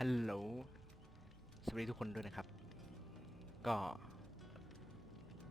ฮัลโหล สวัสดีทุกคนด้วยนะครับ ก็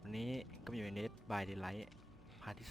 วันนี้ก็มาอยู่ในเน็ตบายเด y ไลท์พาร์ทที่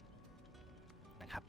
3 นะครับ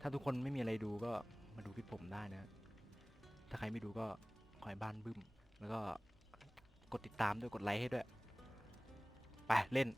ถ้าทุกคนไม่มีอะไรดูก็มาดูที่ผมได้นะ ถ้าใครไม่ดูก็คอยบ้านบึ้ม แล้วก็กดติดตามด้วยกดไลค์ให้ด้วย ไป เล่น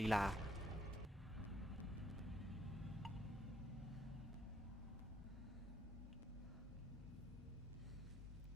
ลีลา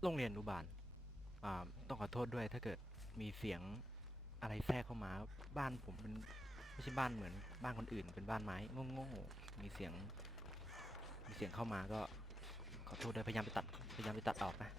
โรงเรียนอนุบาลอ่าต้องขอโทษด้วยถ้าเกิดมีเสียงอะไรแทรกเข้ามา บ้านผมเป็นไม่ใช่บ้านเหมือนบ้านคนอื่น เป็นบ้านไม้โง่ๆมีเสียง มีเสียงเข้ามาก็ ขอโทษด้วยพยายามไปตัดพยายามไปตัดออกนะ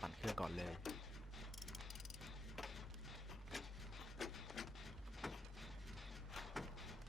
ปั่นเครื่องก่อนเลย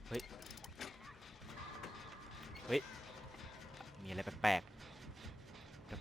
เฮ้ยเฮ้ยมีอะไรแปลกๆ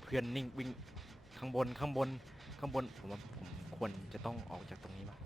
เพื่อนนิ่งวิ่งข้างบนข้างบนข้างบนผมว่าผมควรจะต้องออกจากตรงนี้ปะ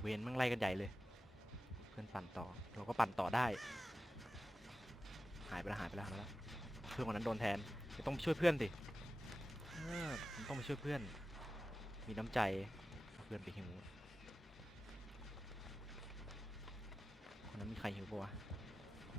เวนมั่งไล่กันใหญ่เลย เพื่อนปั่นต่อ เราก็ปั่นต่อได้ หายไปแล้วหายไปแล้วหายไปแล้วเพื่อนคนนั้นโดนแทนจะต้องช่วยเพื่อนสิเออต้องไปช่วยเพื่อน มีน้ำใจเอาเพื่อนไปหิวคนนั้นมีใครหิวปะวะ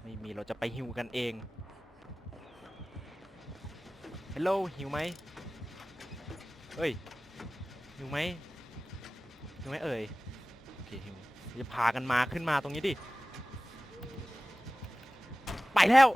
ไม่มีเราจะไปหิวกันเองฮัลโหลหิวไหมเอ้ยหิวไหมหิวไหมเอ่ยโอเคหิวจะพากันมาขึ้นมาตรงนี้ดิไปแล้ว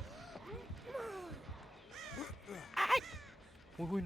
อุ้ยอุ้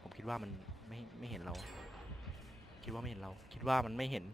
ผมคิดว่ามันไม่ไม่เห็นเรา คิดว่าไม่เห็นเรา คิดว่ามันไม่เห็น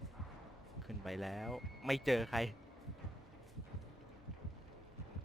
ขึ้นไปแล้ว ไม่เจอใคร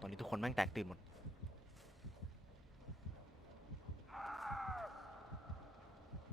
อนนี้ทุกคนแม่งแตกตื่นหมด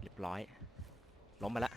เรียบร้อย ล้มไปละ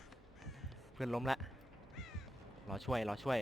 เพื่อนล้มละ รอช่วย รอช่วย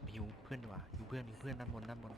ไปฮิวเพื่อนดีกว่าฮิวเพื่อนฮิวเพื่อนด้านบนด้านบน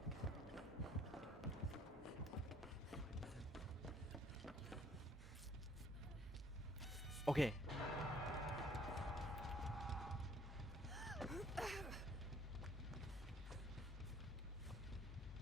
โอเค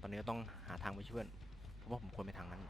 ตอนนี้ก็ต้อง หาทางไปช่วยเพื่อนเพราะว่าผมควรไปทางนั้น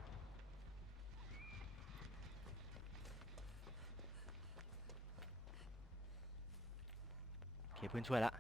โอเคเพื่อนช่วยละ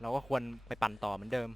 เราก็ควรไปปั่นต่อเหมือนเดิม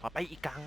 ขอไปอีกครั้ง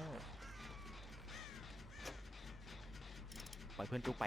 ปล่อยเพื่อนจุกไป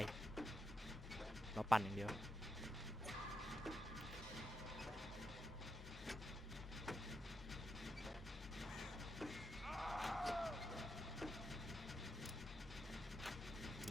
เราปั่นอย่างเดียว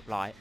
รียบร้อย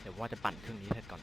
เดี๋ยวว่าจะปั่นเครื่องนี้เสร็จก่อน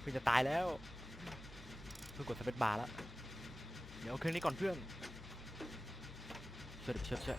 เพื่อนจะตายแล้ว เพื่อนกดสเปซบาร์แล้ว เดี๋ยวเอาเครื่องนี้ก่อนเพื่อนช่วยเช่วยช่วย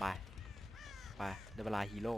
ไป ไปได้เวลาฮีโร่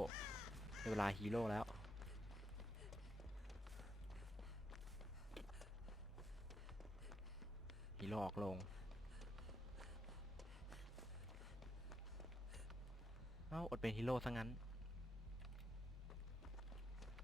ได้เวลาฮีโร่แล้วฮีโร่ออกลง เอ้า อดเป็นฮีโร่ซะงั้น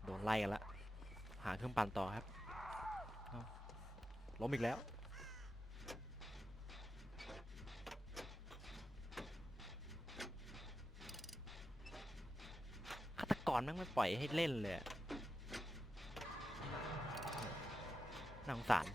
โดนไล่กันละ หาเครื่องปั่นต่อครับ ล้มอีกแล้ว ฆาตก รแม่งไม่ปล่อยให้เล่นเลยน่าสงสาร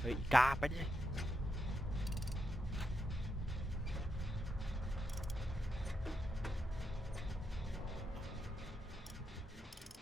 เฮ้ยกาไปดิ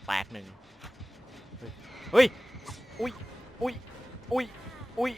แตกหนึ่งเฮ้ยเฮ้ยอุ้ย อุ้ย อุ้ย อุ้ย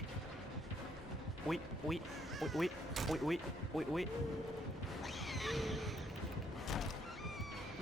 อุ้ย อุ้ย อุ้ย อุ้ย อุ้ย อุ้ย อุ้ย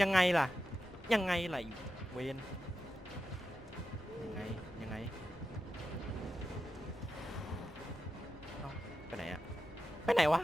ยังไงล่ะ ยังไงล่ะเวนยังไง ยังไงไปไหนอะไปไหนวะ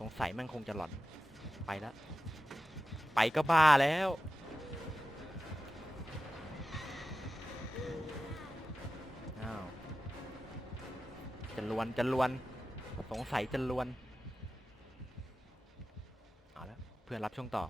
สงสัยมันคงจะหลอน ไปแล้ว ไปก็บ้าแล้ว อ้าวจะลวนจะลวน สงสัยจะลวน เพื่อนรับช่วงต่อ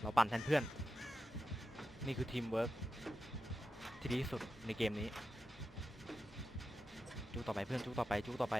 เราปั่นแทนเพื่อน นี่คือทีมเวิร์กที่ดีที่สุดในเกมนี้ จุกต่อไปเพื่อนจุกต่อไปจุกต่อไป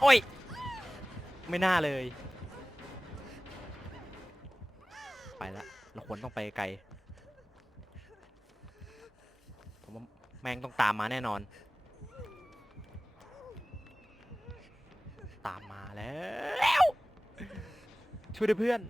โอ้ย ไม่น่าเลย ไปละเราควรต้องไปไกลผมว่าแม่งต้องตามมาแน่นอน ตามมาแล้วช่วยด้วยเพื่อน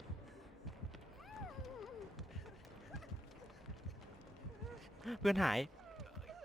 เพื่อนหาย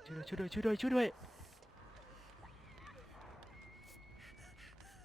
ช่วยด้วยช่วยด้วยช่วยด้วยช่วยด้วย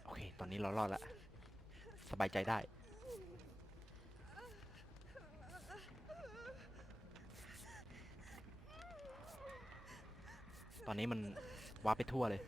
โอเค ตอ นี้เรารอดละสบายใจได้ ตอนนี้มันว้าร์ปไปทั่วเลย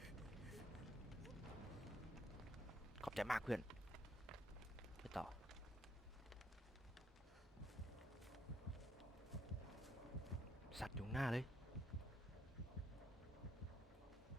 ขอบใจมากเพื่อน ไปต่อ สัตว์อยู่หน้าเลย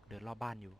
เดินรอบบ้านอยู่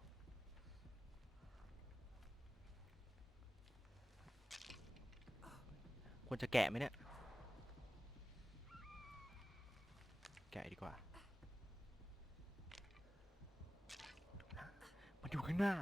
ควรจะแกะไหมเนี่ย แกะดีกว่า มันอยู่ข้างหน้า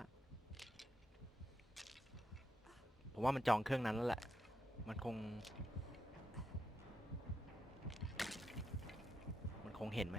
ผมว่ามันจองเครื่องนั้นแล้วแหละ มันคง มันคงเห็นไหม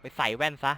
ไปใส่แว่นซะ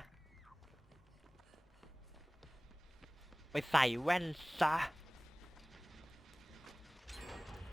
ไป ใส่แว่นซะ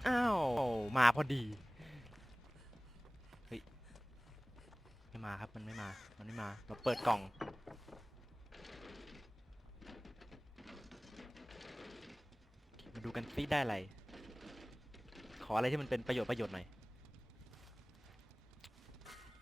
อ้าว มาพอดี เฮ้ย ไม่มาครับ มันไม่มา มันไม่มา เราเปิดกล่อง มาดูกันซิได้อะไร ขออะไรที่มันเป็นประโยชน์ประโยชน์หน่อย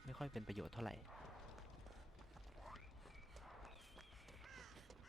ไม่ค่อยเป็นประโยชน์เท่าไหร่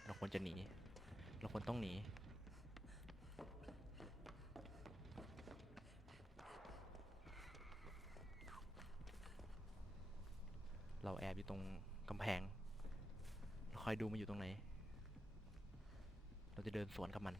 เราควรจะหนี เราควรต้องหนี เราแอบอยู่ตรงกำแพง เราคอยดูมันอยู่ตรงไหน เราจะเดินสวนกับมัน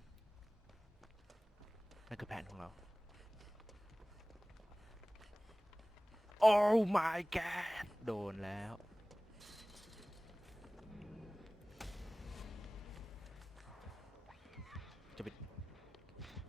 นั่นคือแผนของเรา โอ้ my god โดนแล้ว จะไป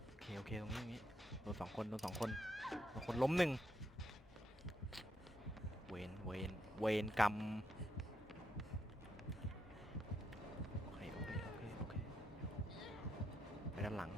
โอเค โอเค ตรงนี้ตรงนี้โดนสองคนโดนสองคนโดนคนล้มหนึ่งเวนเวนเวนกรรมโอเคโอเคโอเคโอเคไปด้านหลัง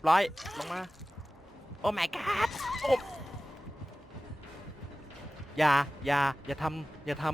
ยบร้อย ลงมา โอ้ my god โอ้อย่าอย่าอย่าทำอย่าท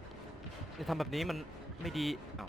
ำอย่าทำแบบนี้มันไม่ดีอ้า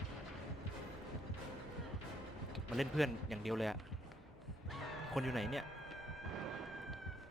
มันเล่นเพื่อนอย่างเดียวเลยอะคนอยู่ไหนเนี่ย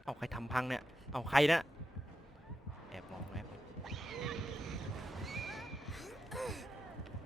เอาใครทำพังเนี่ย เอาใครนะ แอบมองแอบ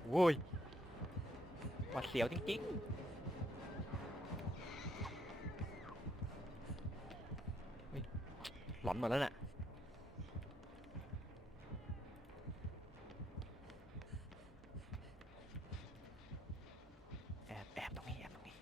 โว้ยหวัดเสียวจริงๆ หลอนหมดแล้วน่ะแอบแอบตรงนี้แอบตรงนี้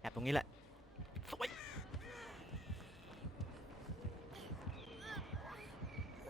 แอบตรงนี้แหละสวย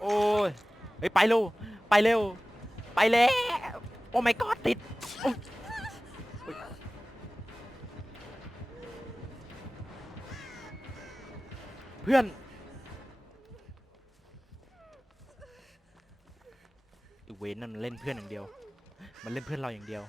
โอ้ยเฮ้ยไปเร็วไปเร็วไปแล้วโอ้ my god ติดเพื่อน เวนนั่นมันเล่นเพื่อนอย่างเดียว มันเล่นเพื่อนเราอย่างเดียว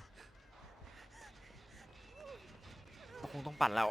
ก็คงต้องปั่นแล้ว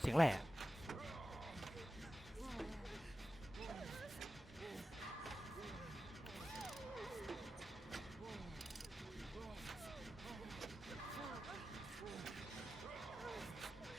เสียงแหละ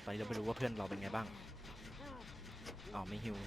ตอนนี้เราไปดูว่าเพื่อนเราเป็นไงบ้างอ๋อไม่หิว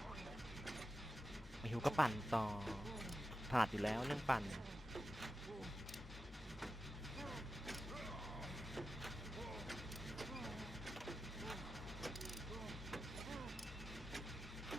ไม่ฮิวก็ปั่นต่อถนัดอยู่แล้วเรื่องปั่น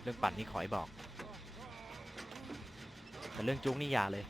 เรื่องปั่นนี่ขอให้บอก แต่เรื่องจุ้งนี่อย่าเลย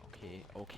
โอเค โอเค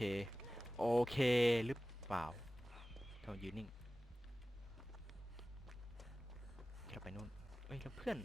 โอเค หรือเปล่าเท่ายืนนิ่งเราไป นู่นเอ้ยเพื่อน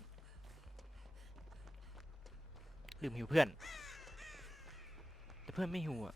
ลืมหิวเพื่อน แต่เพื่อนไม่หิวอะ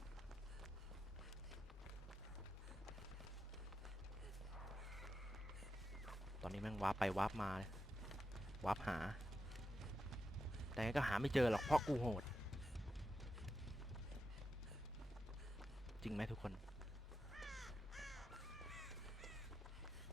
ตอนนี้แม่งวาร์ปไปวาร์ปมาวาร์ปหา แต่ไงก็หาไม่เจอหรอกเพราะกูโหด จริงไหมทุกคน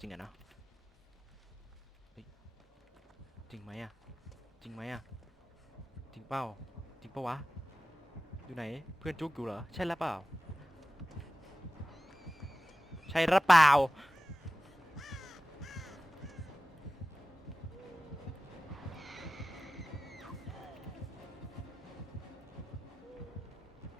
จริงอะเนาะเฮ้ย จริงไหมอะ จริงไหมอะ จริงเปล่า จริงปะวะ อยู่ไหน เพื่อนจุกอยู่เหรอ ใช่แล้วเปล่า ใช่หรือเปล่า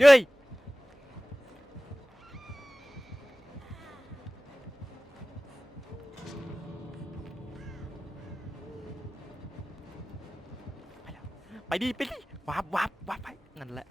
เย้ย ไปดิไปดิวับวับวับไปนั่นแหละ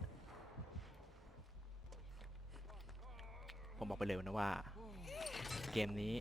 ผมบอกไปเลยนะว่า เกมนี้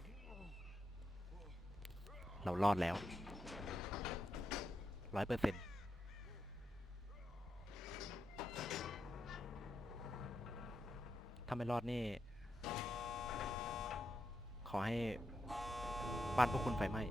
เรารอดแล้วร้อยเปอร์เซ็นต์ถ้าไม่รอดนี่ ขอให้บ้านพวกคุณไฟไหม้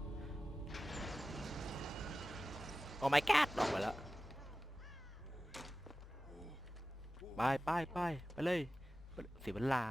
โอ้ my god ออกไปแล้ว ไปไปไปไปเลยเสียเวลา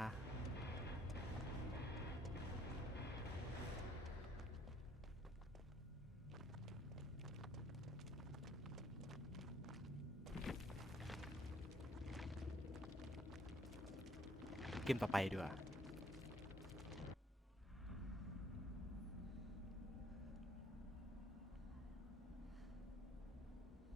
เกมต่อไปดีกว่า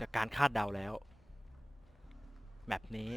จากการคาดเดาแล้วแบบนี้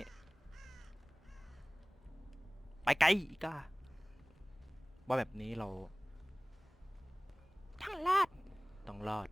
ไปไกลอีกอะว่าแบบนี้เราทั้งรอดต้องรอด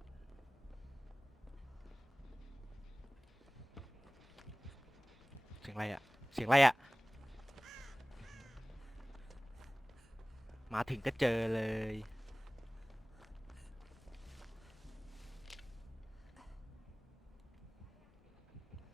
เสียงอะไรอะเสียงอะไรอะมาถึงก็เจอเลย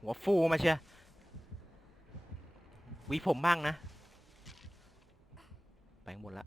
หัวฟูมาเชียวีผมบ้างนะ ไปข้างบนละ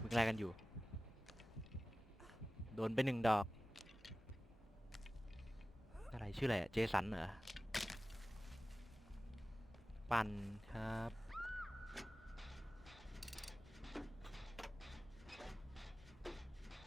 วิ่งไล่กันอยู่ โดนไปหนึ่งดอก อะไรชื่ออะไรอะเจสันเหรอ ปั่นครับ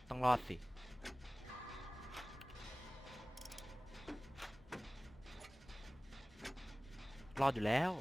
ต้องรอดสิ รอดอยู่แล้ว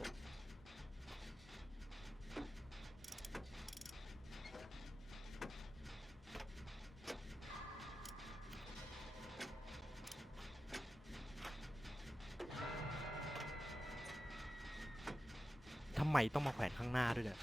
ทำไมต้องมาแขวนข้างหน้าด้วยเนี่ย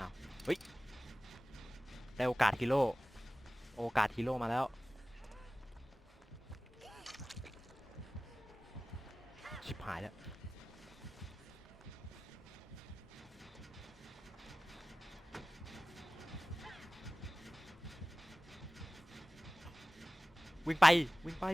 อ้าวเฮ้ย ได้โอกาสฮีโร่ โอกาสฮีโร่มาแล้ว วิ่งไปวิ่งไป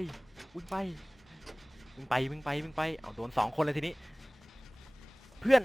วิ่งไปวิ่งไปวิ่งไปวิ่งไปเอาโดนสองคนเลยทีนี้ เพื่อน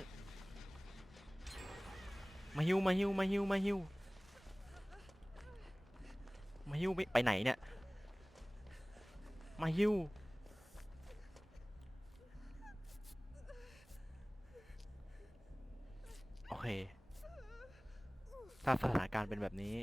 มาฮิวมาฮิวมาฮิวมาฮิวมาฮิวไปไปไหนเนี่ยมาฮิวโอเค ถ้าสถานการณ์เป็นแบบนี้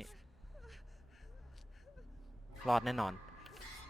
รอดแน่นอน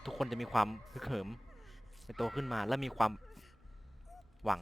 ทุกคนจะมีความฮึกเหิมเป็นตัวขึ้นมาและมีความหวัง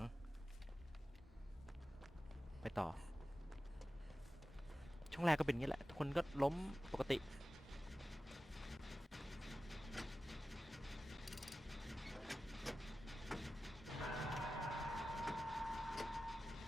ไปต่อ ช่วงแรกก็เป็นอย่างนี้แหละ ทุกคนก็ล้มปกติ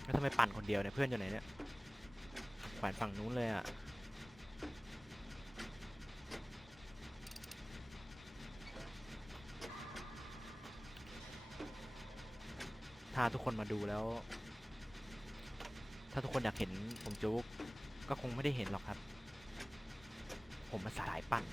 แล้วทำไมปั่นคนเดียวเนี่ย เพื่อนอยู่ไหนเนี่ยแขวนฝั่งนู้นเลยอะ่ะ ถ้าทุกคนมาดูแล้ว ถ้าทุกคนอยากเห็นผมจุกก็คงไม่ได้เห็นหรอกครับ ผมมาสายปั่น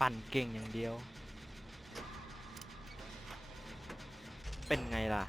ปั่นเก่งอย่างเดียว เป็นไงล่ะ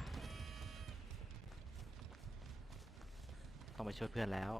ต้องไปช่วยเพื่อนแล้ว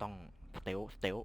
ต้อง สเตล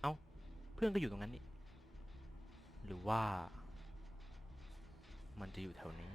เอาเพื่อนก็อยู่ตรงนั้นนี่ หรือว่า มันจะอยู่แถวนี้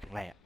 ถึงไรอะ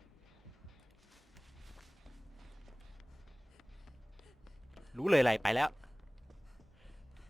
รู้เลยอะไรไปแล้ว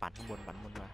ปั่นข้างบนปั่นบนมา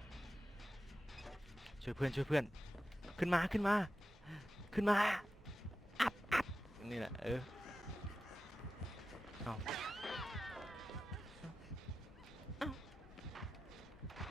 ช่วยเพื่อนช่วยเพื่อน ขึ้นมาขึ้นมา ขึ้นมา อัพอัพนี่แหละเออ เอาเอา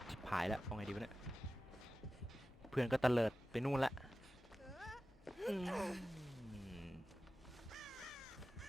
ชิบหายแล้วเอาไงดีวะเนี่ย เพื่อนก็ตะเลิดไปนู่นละอืม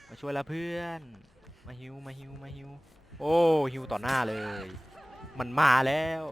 มาช่วยล้วเพื่อน มาฮิว มาฮิว มาฮิว โอ้ฮิวต่อหน้าเลย มันมาแล้ว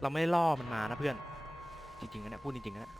เราไม่ล่อมันมานะเพื่อน จริงๆนะเนี่ยพูดจริงๆนะเนี่ย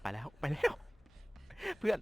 ไปแล้วไปแล้ว เพื่อน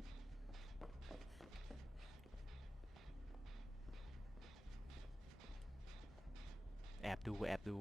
แอบดูแอบดู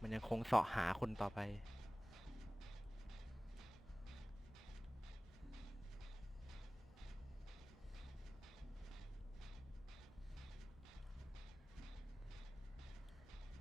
มันยังคงเสาะหาคนต่อไป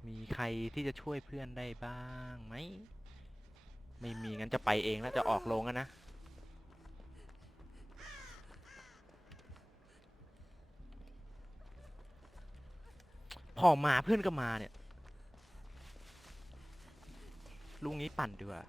มี ใครที่จะช่วยเพื่อนได้บ้างไหม ไม่มีงั้นจะไปเองแล้วจะออกลงนะ พอมาเพื่อนก็มาเนี่ย ลุงนี้ปั่นดีกว่า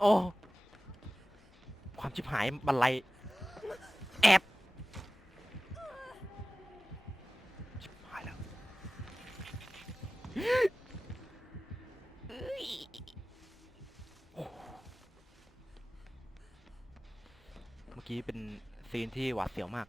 โอ้ ความชิบหายบันไลแอบชิบหายแล้วเอ้ยโอ้เมื่อกี้เป็นซีนที่หวาดเสียวมาก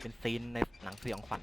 เป็นซีนในหนังสยองขวัญ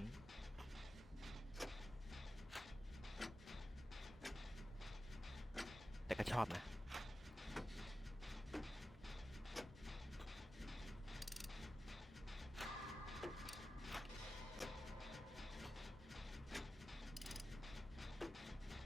แต่ก็ชอบนะ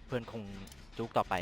เพื่อนคงจุกต่อไป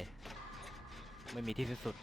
ไม่มีที่สิ้นสุด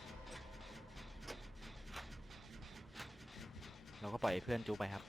เราก็ปล่อยเพื่อนจุกไปครับ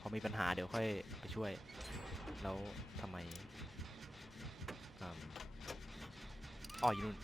พอมีปัญหาเดี๋ยวค่อยไปช่วย แล้วทำไมอืมอ๋ออยู่นู่น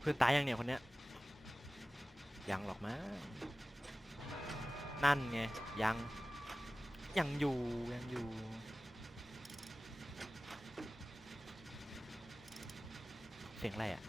เพื่อนตายยังเนี่ยคนเนี้ยยังหรอกมั้ง นั่นไงยังยังอยู่ยังอยู่เสียงอะไรอะ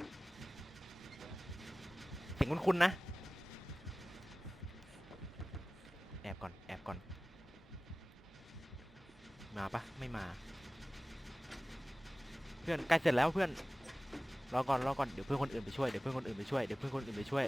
เสียงคุ้นๆนะแอบก่อนแอบก่อน มาปะไม่มา เพื่อนใกล้เสร็จแล้วเพื่อนรอก่อนรอก่อนเดี๋ยวเพื่อนคนอื่นไปช่วยเดี๋ยวเพื่อนคนอื่นไปช่วยเดี๋ยวเพื่อนคนอื่นไปช่วย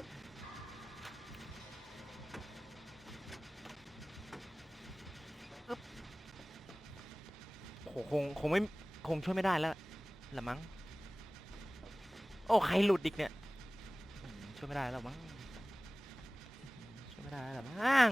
คงคงไม่คงช่วยไม่ได้แล้วละมั้ง โอ้ใครหลุดอีกเนี่ยอืมช่วยไม่ได้แล้วมั้งช่วยไม่ได้แล้วมั้ง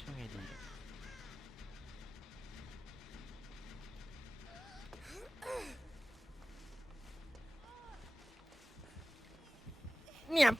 ช่วยไงดีเนี่ย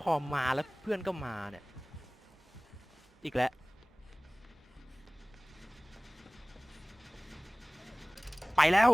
พอมาแล้วเพื่อนก็มาเนี่ย อีกแล้ว แล้ว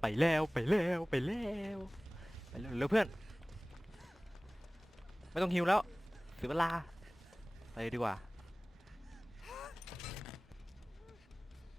ไปแล้วไปแล้วไปแล้วไปแล้วเร็วเพื่อน ไม่ต้องฮิวแล้วเสียเวลา ไปดีกว่า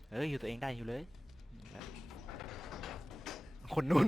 เออฮิวตัวเองได้ฮิวเลย คนนู้น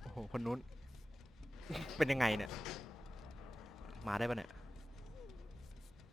โอ้โห คนนู้น เป็นยังไงเนี่ย มาได้ปะเนี่ย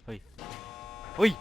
เฮ้ย เฮ้ย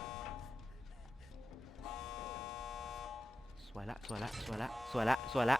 สวยละ สวยละ สวยละ สวยละ สวยละ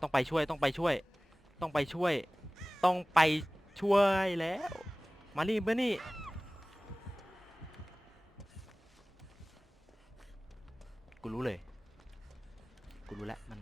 ต้องไปช่วย ต้องไปช่วย ต้องไปช่วย ต้องไปช่วยแล้ว มานี่มานี่กูรู้เลย กูรู้แล้วมัน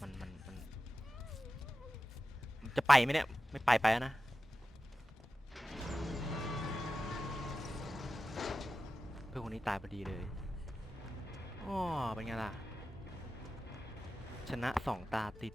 มัน มัน มันมันจะไปไหมเนี่ย ไม่ไปไปแล้วนะ เพื่อนคนนี้ตายพอดีเลยอ๋อเป็นไงล่ะ ชนะสองตาติด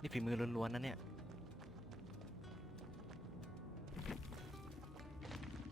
นี่ฝีมือล้วนๆนะเนี่ย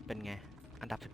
เป็นไง อันดับ 14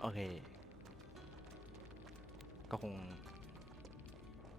โอเค ก็คง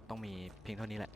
ต้องมีเพียงเท่านี้แหละ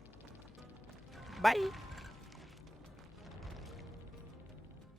บาย